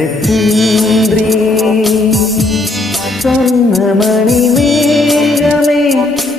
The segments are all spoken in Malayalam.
സ്വയംവരചന്ദ്രീ സ്വർണമണി മേഘമേ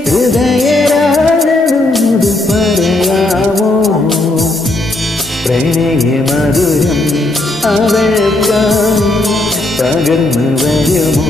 ഹൃദയരാഗനോട് പറയാമോ പ്രണയമധുരം അവൾക്കാം പകർന്നു വരുമോ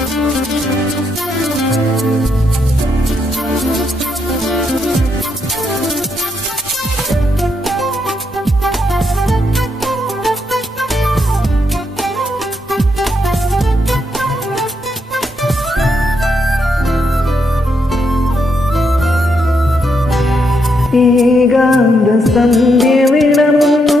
ഏകാന്ത സന്ധ്യ വിടമുന്നു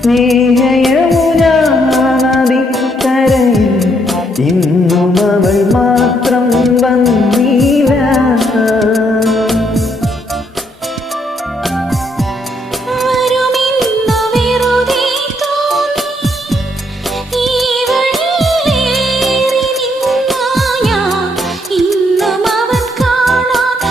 സ്നേഹയമ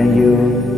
than you.